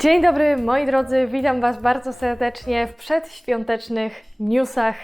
Dzień dobry moi drodzy, witam Was bardzo serdecznie w przedświątecznych newsach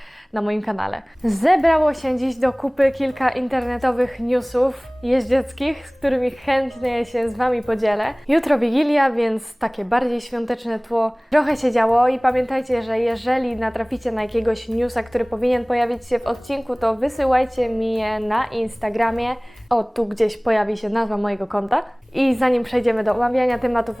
na moim kanale. Zebrało się dziś do kupy kilka internetowych newsów jeździeckich, z którymi chętnie się z Wami podzielę. Jutro Wigilia, więc takie bardziej świąteczne tło. Trochę się działo i pamiętajcie, że jeżeli natraficie na jakiegoś newsa, który powinien pojawić się w odcinku, to wysyłajcie mi je na Instagramie. O, tu gdzieś pojawi się nazwa mojego konta. I zanim przejdziemy do omawiania tematów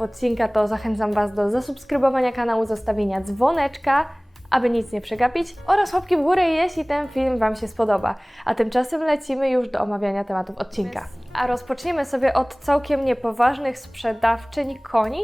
odcinka, to zachęcam Was do zasubskrybowania kanału, zostawienia dzwoneczka, aby nic nie przegapić, oraz łapki w górę, jeśli ten film Wam się spodoba. A tymczasem lecimy już do omawiania tematów odcinka. A rozpoczniemy sobie od całkiem niepoważnych sprzedawczyń koni.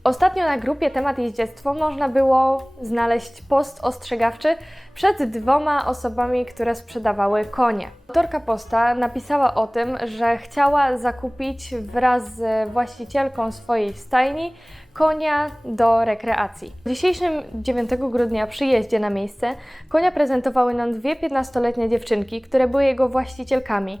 Ostatnio na grupie temat jeździectwo można było znaleźć post ostrzegawczy przed dwoma osobami, które sprzedawały konie. Autorka posta napisała o tym, że chciała zakupić wraz z właścicielką swojej stajni konia do rekreacji. W dzisiejszym 9 grudnia przyjeździe na miejsce konia prezentowały nam dwie 15-letnie dziewczynki, które były jego właścicielkami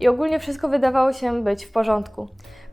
i ogólnie wszystko wydawało się być w porządku.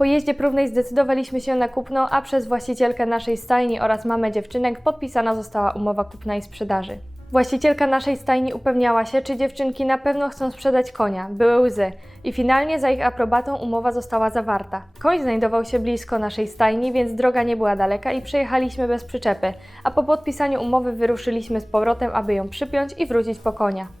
Po jeździe próbnej zdecydowaliśmy się na kupno, a przez właścicielkę naszej stajni oraz mamę dziewczynek podpisana została umowa kupna i sprzedaży. Właścicielka naszej stajni upewniała się, czy dziewczynki na pewno chcą sprzedać konia. Były łzy. I finalnie za ich aprobatą umowa została zawarta. Koń znajdował się blisko naszej stajni, więc droga nie była daleka i przejechaliśmy bez przyczepy, a po podpisaniu umowy wyruszyliśmy z powrotem, aby ją przypiąć i wrócić po konia.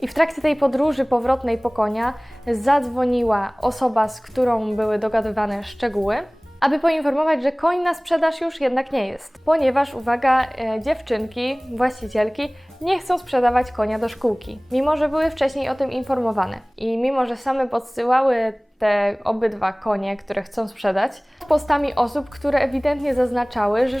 I w trakcie tej podróży powrotnej po konia zadzwoniła osoba, z którą były dogadywane szczegóły, aby poinformować, że koń na sprzedaż już jednak nie jest, ponieważ, uwaga, e, dziewczynki, właścicielki nie chcą sprzedawać konia do szkółki, mimo że były wcześniej o tym informowane. I mimo, że same podsyłały te obydwa konie, które chcą sprzedać, postami osób, które ewidentnie zaznaczały, że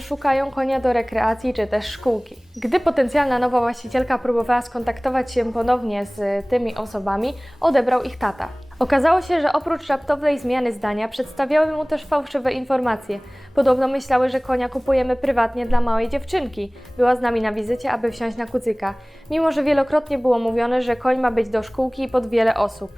szukają konia do rekreacji czy też szkółki. Gdy potencjalna nowa właścicielka próbowała skontaktować się ponownie z tymi osobami, odebrał ich tata. Okazało się, że oprócz raptownej zmiany zdania przedstawiały mu też fałszywe informacje. Podobno myślały, że konia kupujemy prywatnie dla małej dziewczynki. Była z nami na wizycie, aby wsiąść na kucyka, mimo że wielokrotnie było mówione, że koń ma być do szkółki i pod wiele osób.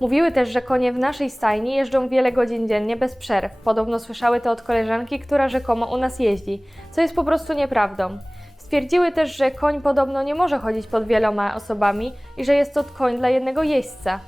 Mówiły też, że konie w naszej stajni jeżdżą wiele godzin dziennie bez przerw. Podobno słyszały to od koleżanki, która rzekomo u nas jeździ, co jest po prostu nieprawdą. Stwierdziły też, że koń podobno nie może chodzić pod wieloma osobami i że jest to koń dla jednego jeźdźca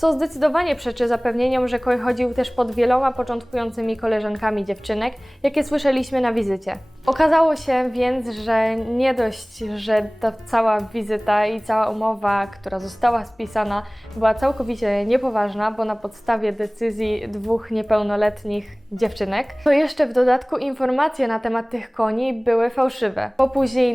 co zdecydowanie przeczy zapewnieniom, że koń chodził też pod wieloma początkującymi koleżankami dziewczynek, jakie słyszeliśmy na wizycie. Okazało się więc, że nie dość, że ta cała wizyta i cała umowa, która została spisana, była całkowicie niepoważna, bo na podstawie decyzji dwóch niepełnoletnich dziewczynek, to jeszcze w dodatku informacje na temat tych koni były fałszywe. Bo później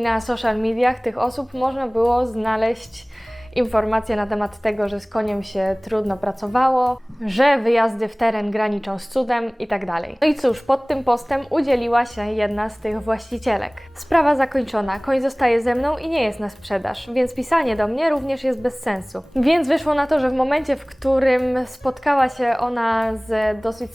na social mediach tych osób można było znaleźć informacje na temat tego, że z koniem się trudno pracowało, że wyjazdy w teren graniczą z cudem itd. No i cóż, pod tym postem udzieliła się jedna z tych właścicielek. Sprawa zakończona, koń zostaje ze mną i nie jest na sprzedaż, więc pisanie do mnie również jest bez sensu. Więc wyszło na to, że w momencie, w którym spotkała się ona z dosyć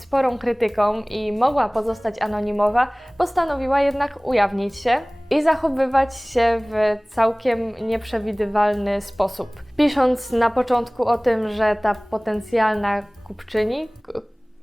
sporą krytyką i mogła pozostać anonimowa, postanowiła jednak ujawnić się i zachowywać się w całkiem nieprzewidywalny sposób. Pisząc na początku o tym, że ta potencjalna kupczyni,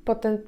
poten,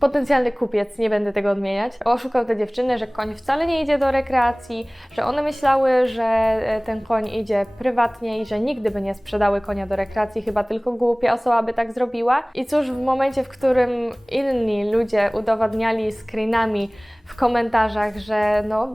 potencjalny kupiec, nie będę tego odmieniać, oszukał te dziewczyny, że koń wcale nie idzie do rekreacji, że one myślały, że e, ten koń idzie prywatnie i że nigdy by nie sprzedały konia do rekreacji, chyba tylko głupia osoba by tak zrobiła. I cóż, w momencie, w którym inni ludzie udowadniali screenami w komentarzach, że no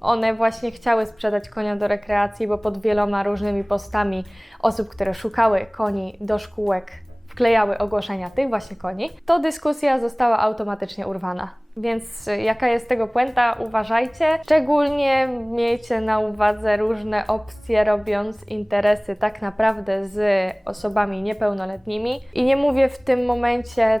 one właśnie chciały sprzedać konia do rekreacji, bo pod wieloma różnymi postami osób, które szukały koni do szkółek, wklejały ogłoszenia tych właśnie koni, to dyskusja została automatycznie urwana. Więc jaka jest tego puenta? Uważajcie. Szczególnie miejcie na uwadze różne opcje, robiąc interesy tak naprawdę z osobami niepełnoletnimi. I nie mówię w tym momencie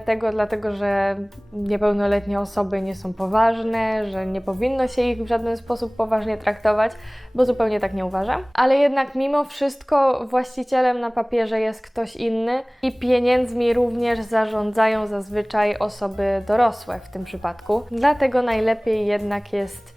tego dlatego, że niepełnoletnie osoby nie są poważne, że nie powinno się ich w żaden sposób poważnie traktować, bo zupełnie tak nie uważam. Ale jednak mimo wszystko właścicielem na papierze jest ktoś inny i pieniędzmi również zarządzają zazwyczaj osoby dorosłe w tym przypadku przypadku. Dlatego najlepiej jednak jest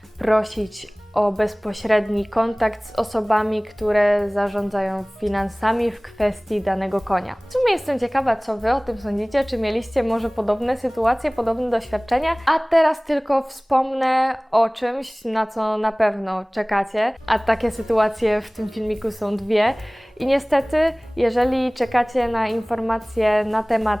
prosić o bezpośredni kontakt z osobami, które zarządzają finansami w kwestii danego konia. W sumie jestem ciekawa, co Wy o tym sądzicie, czy mieliście może podobne sytuacje, podobne doświadczenia, a teraz tylko wspomnę o czymś, na co na pewno czekacie, a takie sytuacje w tym filmiku są dwie. I niestety, jeżeli czekacie na informacje na temat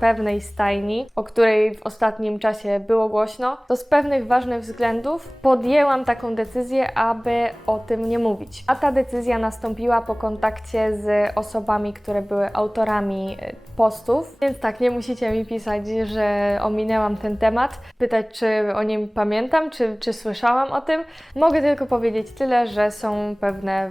pewnej stajni, o której w ostatnim czasie było głośno, to z pewnych ważnych względów podjęłam taką decyzję, aby o tym nie mówić. A ta decyzja nastąpiła po kontakcie z osobami, które były autorami e, postów, więc tak, nie musicie mi pisać, że ominęłam ten temat, pytać, czy o nim pamiętam, czy, czy słyszałam o tym. Mogę tylko powiedzieć tyle, że są pewne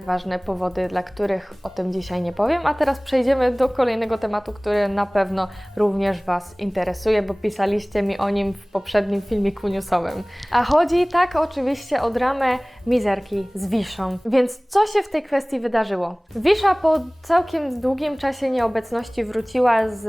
ważne powody, dla których o tym dzisiaj nie powiem. A teraz przejdziemy do kolejnego tematu, który na pewno również Was interesuje, bo pisaliście mi o nim w poprzednim filmiku newsowym. A chodzi tak oczywiście o dramę Mizerki z Wiszą. Więc co się w tej kwestii wydarzyło? Wisza po całkiem długim czasie nieobecności wróciła z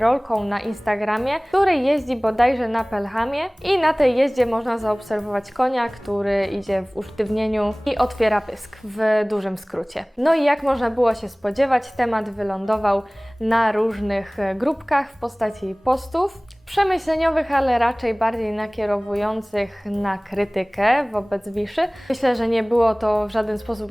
rolką na Instagramie, której jeździ bodajże na Pelhamie i na tej jeździe można zaobserwować konia, który idzie w usztywnieniu i otwiera pysk w dużym skrócie. No i jak można było się spodziewać, temat wylądował na różnych e, grupkach w postaci postów przemyśleniowych, ale raczej bardziej nakierowujących na krytykę wobec Wiszy. Myślę, że nie było to w żaden sposób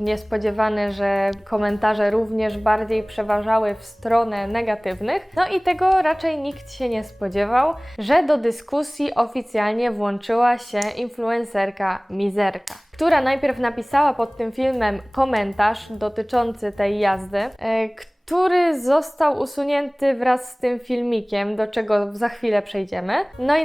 niespodziewane, że komentarze również bardziej przeważały w stronę negatywnych. No i tego raczej nikt się nie spodziewał, że do dyskusji oficjalnie włączyła się influencerka Mizerka która najpierw napisała pod tym filmem komentarz dotyczący tej jazdy, e, który został usunięty wraz z tym filmikiem, do czego za chwilę przejdziemy. No i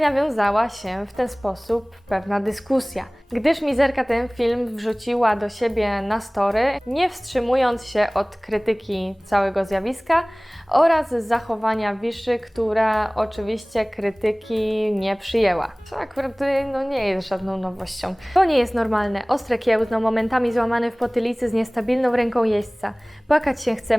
nawiązała się w ten sposób pewna dyskusja. Gdyż Mizerka ten film wrzuciła do siebie na story, nie wstrzymując się od krytyki całego zjawiska oraz zachowania Wiszy, która oczywiście krytyki nie przyjęła. Co akurat no, nie jest żadną nowością. To nie jest normalne. Ostre kiełzno, momentami złamany w potylicy z niestabilną ręką jeźdźca. Płakać się chce,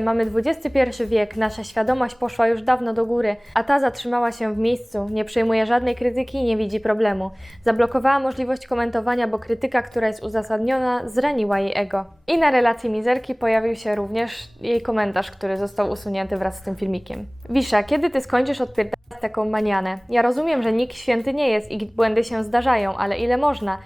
mamy XXI wiek, nasza świadomość poszła już dawno do góry, a ta zatrzymała się w miejscu, nie przyjmuje żadnej krytyki nie widzi problemu. Zablokowała możliwość komentowania, bo krytyka, która jest uzasadniona, zraniła jej ego. I na relacji Mizerki pojawił się również jej komentarz, który został usunięty wraz z tym filmikiem. Wisza, kiedy ty skończysz odpierdalać taką manianę? Ja rozumiem, że nikt święty nie jest i błędy się zdarzają, ale ile można?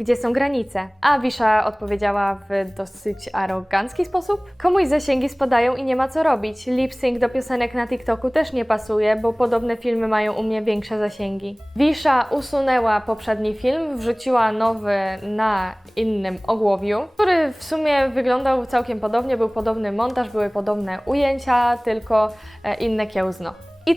Gdzie są granice? A Wisza odpowiedziała w dosyć arogancki sposób. Komuś zasięgi spadają i nie ma co robić. Lip sync do piosenek na TikToku też nie pasuje, bo podobne filmy mają u mnie większe zasięgi. Wisza usunęła poprzedni film, wrzuciła nowy na innym ogłowiu, który w sumie wyglądał całkiem podobnie, był podobny montaż, były podobne ujęcia, tylko e, inne kiełzno. I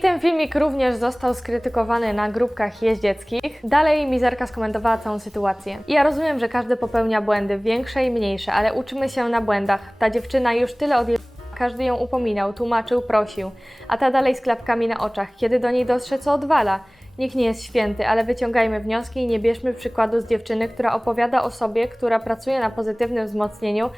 ten filmik również został skrytykowany na grupkach jeździeckich. Dalej Mizerka skomentowała całą sytuację. Ja rozumiem, że każdy popełnia błędy, większe i mniejsze, ale uczymy się na błędach. Ta dziewczyna już tyle od każdy ją upominał, tłumaczył, prosił, a ta dalej z klapkami na oczach, kiedy do niej dostrze co odwala. Nikt nie jest święty, ale wyciągajmy wnioski i nie bierzmy przykładu z dziewczyny, która opowiada o sobie, która pracuje na pozytywnym wzmocnieniu,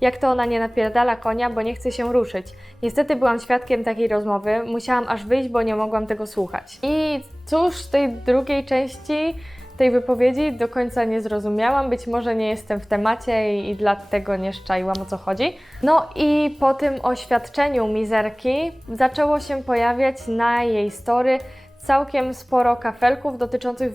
jak to ona nie napierdala konia, bo nie chce się ruszyć. Niestety byłam świadkiem takiej rozmowy, musiałam aż wyjść, bo nie mogłam tego słuchać. I cóż, tej drugiej części tej wypowiedzi do końca nie zrozumiałam. Być może nie jestem w temacie i, i dlatego nie szczaiłam o co chodzi. No i po tym oświadczeniu mizerki zaczęło się pojawiać na jej story całkiem sporo kafelków dotyczących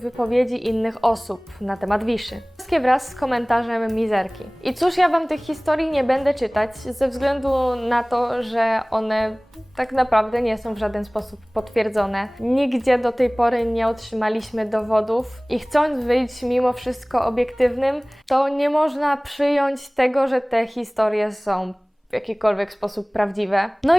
wypowiedzi innych osób na temat Wiszy. Wszystkie wraz z komentarzem Mizerki. I cóż, ja Wam tych historii nie będę czytać ze względu na to, że one tak naprawdę nie są w żaden sposób potwierdzone. Nigdzie do tej pory nie otrzymaliśmy dowodów i chcąc być mimo wszystko obiektywnym, to nie można przyjąć tego, że te historie są w jakikolwiek sposób prawdziwe. No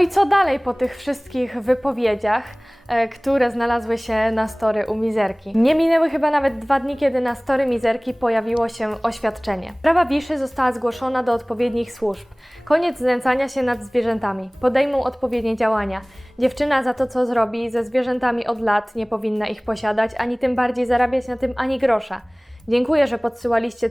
i co dalej po tych wszystkich wypowiedziach, e, które znalazły się na story u Mizerki? Nie minęły chyba nawet dwa dni, kiedy na story Mizerki pojawiło się oświadczenie. Prawa Wiszy została zgłoszona do odpowiednich służb. Koniec znęcania się nad zwierzętami. Podejmą odpowiednie działania. Dziewczyna za to, co zrobi ze zwierzętami od lat, nie powinna ich posiadać, ani tym bardziej zarabiać na tym ani grosza. Dziękuję, że podsyłaliście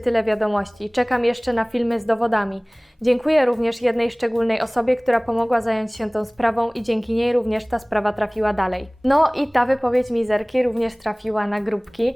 tyle wiadomości. Czekam jeszcze na filmy z dowodami. Dziękuję również jednej szczególnej osobie, która pomogła zająć się tą sprawą i dzięki niej również ta sprawa trafiła dalej. No i ta wypowiedź Mizerki również trafiła na grupki.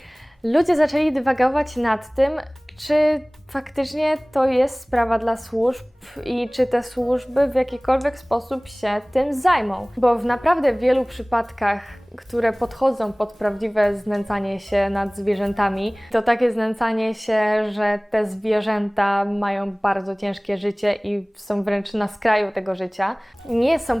Ludzie zaczęli dywagować nad tym, czy faktycznie to jest sprawa dla służb i czy te służby w jakikolwiek sposób się tym zajmą. Bo w naprawdę wielu przypadkach, które podchodzą pod prawdziwe znęcanie się nad zwierzętami, to takie znęcanie się, że te zwierzęta mają bardzo ciężkie życie i są wręcz na skraju tego życia. Nie są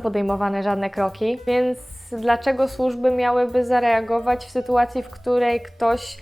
podejmowane żadne kroki, więc dlaczego służby miałyby zareagować w sytuacji, w której ktoś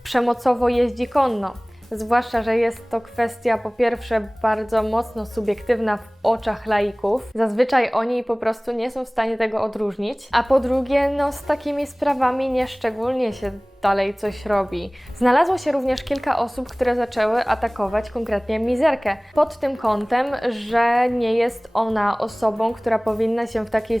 przemocowo jeździ konno? Zwłaszcza, że jest to kwestia po pierwsze bardzo mocno subiektywna w oczach laików. Zazwyczaj oni po prostu nie są w stanie tego odróżnić. A po drugie, no z takimi sprawami nieszczególnie się dalej coś robi. Znalazło się również kilka osób, które zaczęły atakować konkretnie Mizerkę. Pod tym kątem, że nie jest ona osobą, która powinna się w takiej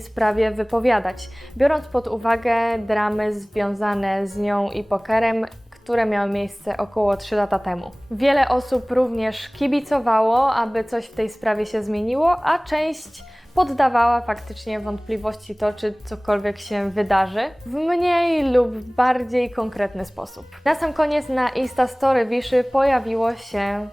sprawie wypowiadać. Biorąc pod uwagę dramy związane z nią i pokerem, które miały miejsce około 3 lata temu. Wiele osób również kibicowało, aby coś w tej sprawie się zmieniło, a część poddawała faktycznie wątpliwości to, czy cokolwiek się wydarzy w mniej lub bardziej konkretny sposób. Na sam koniec na Instastory Wiszy pojawiło się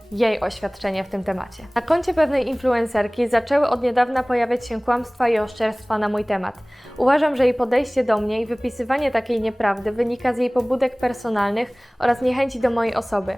jej oświadczenie w tym temacie. Na koncie pewnej influencerki zaczęły od niedawna pojawiać się kłamstwa i oszczerstwa na mój temat. Uważam, że jej podejście do mnie i wypisywanie takiej nieprawdy wynika z jej pobudek personalnych oraz niechęci do mojej osoby.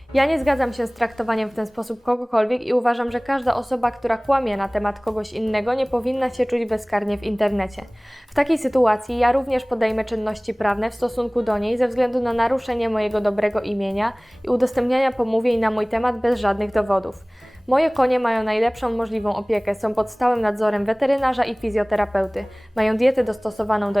Ja nie zgadzam się z traktowaniem w ten sposób kogokolwiek i uważam, że każda osoba, która kłamie na temat kogoś innego, nie powinna się czuć bezkarnie w internecie. W takiej sytuacji ja również podejmę czynności prawne w stosunku do niej ze względu na naruszenie mojego dobrego imienia i udostępniania pomówień na mój temat bez żadnych dowodów. Moje konie mają najlepszą możliwą opiekę, są pod stałym nadzorem weterynarza i fizjoterapeuty. Mają dietę dostosowaną do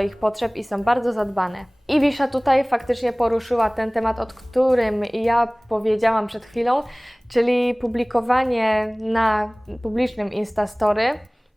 ich potrzeb i są bardzo zadbane. I Wisza tutaj faktycznie poruszyła ten temat, o którym ja powiedziałam przed chwilą, czyli publikowanie na publicznym Instastory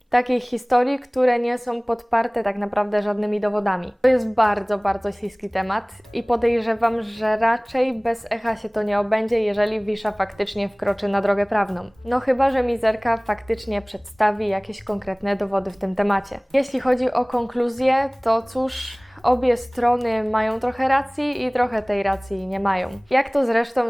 takich historii, które nie są podparte tak naprawdę żadnymi dowodami. To jest bardzo, bardzo śliski temat i podejrzewam, że raczej bez echa się to nie obędzie, jeżeli Wisza faktycznie wkroczy na drogę prawną. No chyba, że Mizerka faktycznie przedstawi jakieś konkretne dowody w tym temacie. Jeśli chodzi o konkluzję, to cóż, obie strony mają trochę racji i trochę tej racji nie mają. Jak to zresztą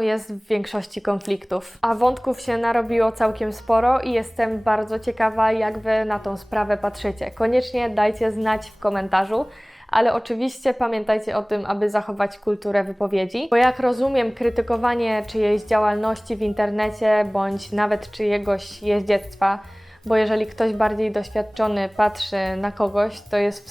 jest w większości konfliktów. A wątków się narobiło całkiem sporo i jestem bardzo ciekawa, jak Wy na tą sprawę patrzycie. Koniecznie dajcie znać w komentarzu. Ale oczywiście pamiętajcie o tym, aby zachować kulturę wypowiedzi, bo jak rozumiem, krytykowanie czyjejś działalności w internecie bądź nawet czyjegoś jeździectwa bo jeżeli ktoś bardziej doświadczony patrzy na kogoś, to jest w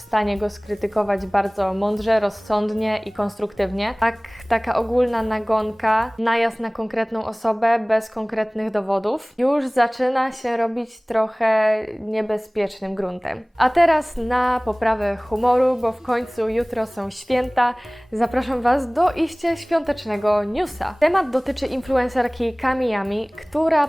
stanie go skrytykować bardzo mądrze, rozsądnie i konstruktywnie. Tak, taka ogólna nagonka, najazd na konkretną osobę bez konkretnych dowodów już zaczyna się robić trochę niebezpiecznym gruntem. A teraz na poprawę humoru, bo w końcu jutro są święta. Zapraszam Was do iście świątecznego newsa. Temat dotyczy influencerki Kamiyami, która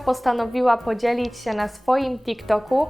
postanowiła podzielić się na swoim TikToku TikToku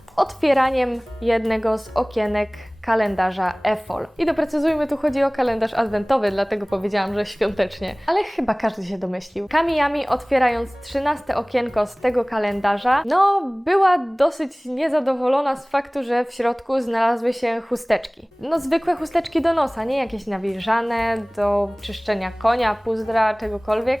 otwieraniem jednego z okienek kalendarza EFOL. I doprecyzujmy, tu chodzi o kalendarz adwentowy, dlatego powiedziałam, że świątecznie. Ale chyba każdy się domyślił. Kamiyami otwierając 13 okienko z tego kalendarza, no była dosyć niezadowolona z faktu, że w środku znalazły się chusteczki. No zwykłe chusteczki do nosa, nie jakieś nawilżane, do czyszczenia konia, puzdra, czegokolwiek.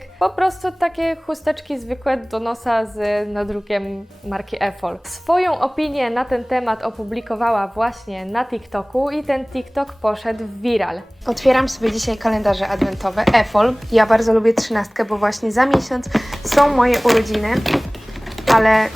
Po prostu takie chusteczki zwykłe do nosa z nadrukiem marki EFOL. Swoją opinię na ten temat opublikowała właśnie na TikToku TikToku i ten TikTok poszedł w viral. Otwieram sobie dzisiaj kalendarze adwentowe EFOL. Ja bardzo lubię trzynastkę, bo właśnie za miesiąc są moje urodziny. Ale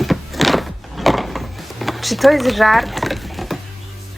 czy to jest żart?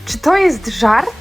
Czy to jest żart?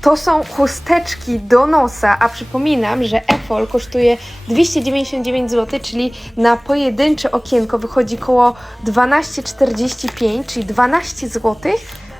To są chusteczki do nosa, a przypominam, że EFOL kosztuje 299 zł, czyli na pojedyncze okienko wychodzi około 12,45, czyli 12 zł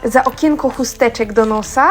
za okienko chusteczek do nosa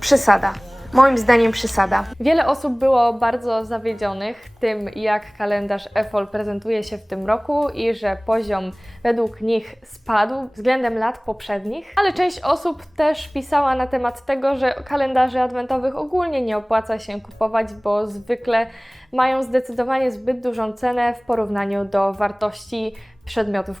przesada. Moim zdaniem przesada. Wiele osób było bardzo zawiedzionych tym, jak kalendarz EFOL prezentuje się w tym roku i że poziom według nich spadł względem lat poprzednich, ale część osób też pisała na temat tego, że kalendarzy adwentowych ogólnie nie opłaca się kupować, bo zwykle mają zdecydowanie zbyt dużą cenę w porównaniu do wartości przedmiotów,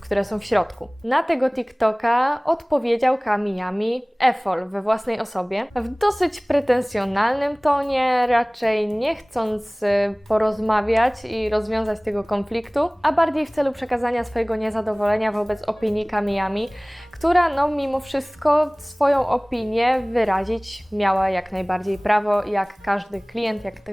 które są w środku. Na tego TikToka odpowiedział Kamiyami Efol we własnej osobie w dosyć pretensjonalnym tonie, raczej nie chcąc y, porozmawiać i rozwiązać tego konfliktu, a bardziej w celu przekazania swojego niezadowolenia wobec opinii Kamiyami, która no mimo wszystko swoją opinię wyrazić miała jak najbardziej prawo, jak każdy klient, jak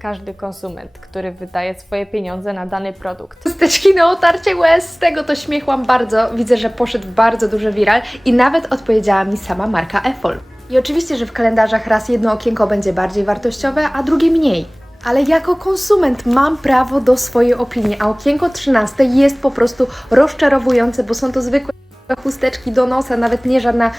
każdy konsument, który wydaje swoje pieniądze na dany produkt. Chusteczki na otarcie łez, z tego to bardzo. Widzę, że poszedł bardzo duży viral i nawet odpowiedziała mi sama marka Efol. I oczywiście, że w kalendarzach raz jedno okienko będzie bardziej wartościowe, a drugie mniej. Ale jako konsument mam prawo do swojej opinii, a okienko 13 jest po prostu rozczarowujące, bo są to zwykłe chusteczki do nosa, nawet nie żadna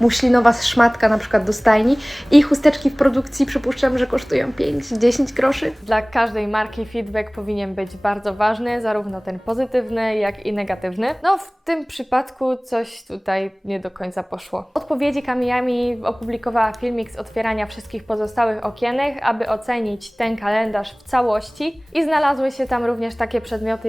muślinowa szmatka na przykład do stajni i chusteczki w produkcji przypuszczam, że kosztują 5-10 groszy. Dla każdej marki feedback powinien być bardzo ważny, zarówno ten pozytywny, jak i negatywny. No, w tym przypadku coś tutaj nie do końca poszło. Odpowiedzi Kamiyami opublikowała filmik z otwierania wszystkich pozostałych okienek, aby ocenić ten kalendarz w całości i znalazły się tam również takie przedmioty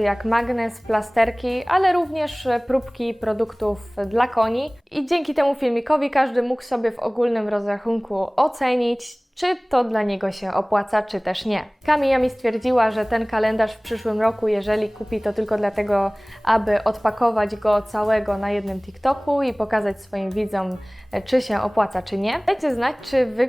jak magnes, plasterki, ale również próbki produktów dla koni. I dzięki temu filmikowi każdy mógł sobie w ogólnym rozrachunku ocenić, czy to dla niego się opłaca, czy też nie. Kamiyami stwierdziła, że ten kalendarz w przyszłym roku, jeżeli kupi to tylko dlatego, aby odpakować go całego na jednym TikToku i pokazać swoim widzom, e, czy się opłaca, czy nie. Dajcie znać, czy Wy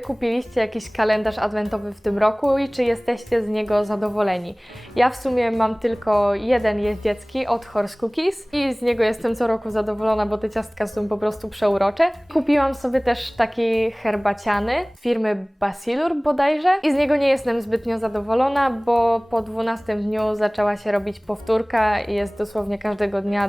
kupiliście jakiś kalendarz adwentowy w tym roku i czy jesteście z niego zadowoleni. Ja w sumie mam tylko jeden jeździecki od Horse Cookies i z niego jestem co roku zadowolona, bo te ciastka są po prostu przeurocze. Kupiłam sobie też taki herbaciany firmy Basilur bodajże i z niego nie jestem zbytnio zadowolona, bo po 12 dniu zaczęła się robić powtórka i jest dosłownie każdego dnia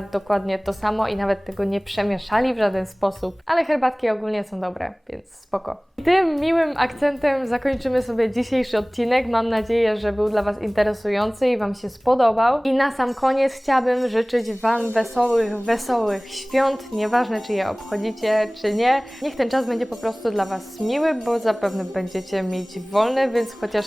dokładnie to samo i nawet tego nie przemieszali w żaden sposób. Ale herbatki ogólnie są dobre, więc spoko. Tym miłym akcentem zakończymy sobie dzisiejszy odcinek. Mam nadzieję, że był dla Was interesujący i Wam się spodobał. I na sam koniec chciałabym życzyć Wam wesołych, wesołych świąt, nieważne czy je obchodzicie, czy nie. Niech ten czas będzie po prostu dla Was miły, bo zapewne będziecie mieć wolne, więc chociaż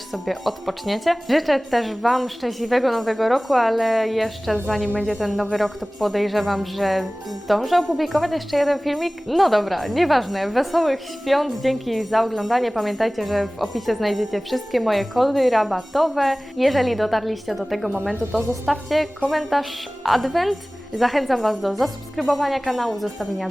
sobie odpoczniecie. Życzę też Wam szczęśliwego nowego roku, ale jeszcze zanim będzie ten nowy rok, to podejrzewam, że zdążę opublikować jeszcze jeden filmik. No dobra, nieważne. Wesołych świąt, dzięki za oglądanie. Pamiętajcie, że w opisie znajdziecie wszystkie moje kody rabatowe. Jeżeli dotarliście do tego momentu, to zostawcie komentarz advent. Zachęcam Was do zasubskrybowania kanału, zostawienia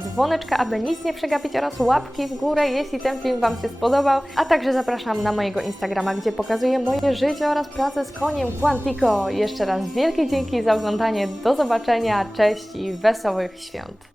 dzwoneczka, aby nic nie przegapić oraz łapki w górę, jeśli ten film Wam się spodobał. A także zapraszam na mojego Instagrama, gdzie pokazuję moje życie oraz pracę z koniem Quantico. Jeszcze raz wielkie dzięki za oglądanie, do zobaczenia, cześć i wesołych świąt.